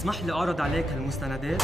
تسمح لي أعرض عليك هالمستندات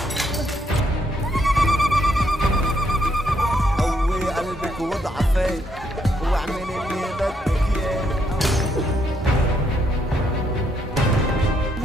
قوي قلبك وضعفي واعمل اللي بدك إياه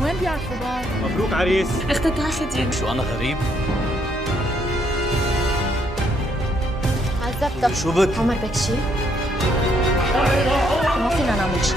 وين بيعرفوا بعض؟ مبروك عريس أختك اخدين شو أنا غريب؟ عذبتك شو بك؟ عمر بك شي؟ ما فينا نعمل شي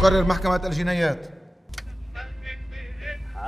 تقرر محكمة الجنايات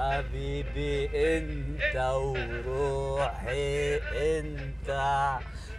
حبيبي انت وروحي انت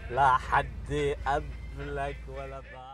لا حد قبلك ولا بعد.